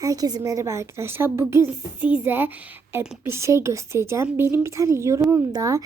Herkese merhaba arkadaşlar. Bugün size e, bir şey göstereceğim. Benim bir tane yorumumda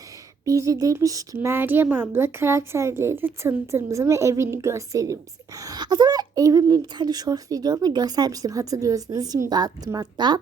biri demiş ki Meryem abla karakterlerini tanıtır mısın ve evini gösterir misin? Aslında ben evimi bir tane short videomda göstermiştim hatırlıyorsunuz. Şimdi attım hatta.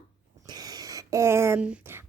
E,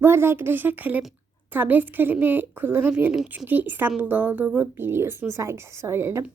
bu arada arkadaşlar kalem tablet kalemi kullanamıyorum çünkü İstanbul'da olduğumu biliyorsunuz herkese söyledim.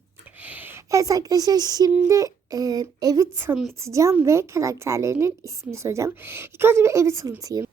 Evet arkadaşlar şimdi e, evi tanıtacağım ve karakterlerinin ismini söyleyeceğim. İlk önce bir evi tanıtayım.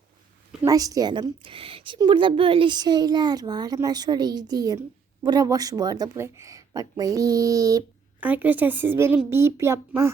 Başlayalım. Şimdi burada böyle şeyler var. Hemen şöyle gideyim. Bura boş bu arada. Buraya bakmayın. Bip. Arkadaşlar siz benim bip yapma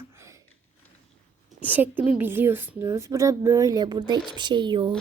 şeklimi biliyorsunuz. Bura böyle. Burada hiçbir şey yok.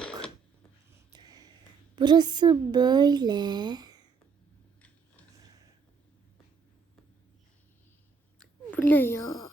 Burası böyle. Bu ne ya?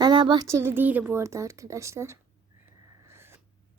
Fenerbahçeli değil bu arada arkadaşlar.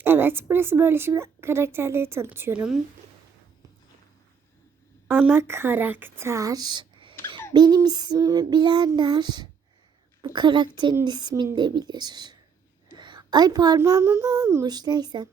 Evet burası böyle şimdi karakterleri tanıtıyorum. Ana karakter. Benim ismimi bilenler bu karakterin ismini de bilir. Ay parmağıma ne olmuş neyse.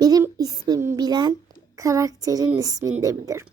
Benim ismimi bilen karakterin ismini de bilir.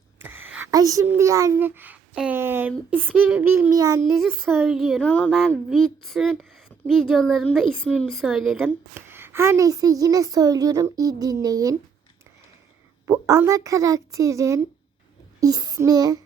Ay şimdi yani e, ismimi bilmeyenleri söylüyorum ama ben bütün videolarımda ismimi söyledim. Her neyse yine söylüyorum iyi dinleyin. Bu ana karakterin ismi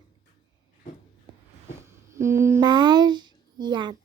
Meryem.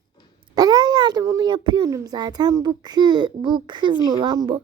Ben her yerde bunu yapıyorum zaten. Bu kız, bu kız mı lan bu?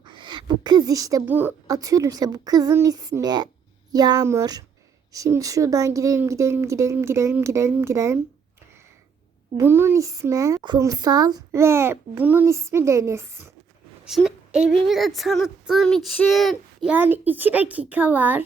Bu kız işte bu atıyorum işte bu kızın ismi Yağmur. Şimdi şuradan gidelim gidelim gidelim gidelim gidelim gidelim. Bunun ismi Kumsal ve bunun ismi Deniz. Şimdi evimi de tanıttığım için yani iki dakika var.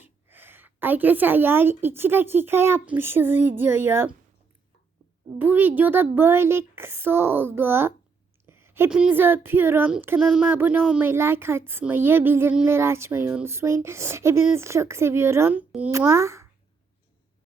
Arkadaşlar yani iki dakika yapmışız videoyu. Bu videoda böyle kısa oldu. Hepinizi öpüyorum. Kanalıma abone olmayı, like atmayı, bildirimleri açmayı unutmayın. Hepinizi çok seviyorum. Muah.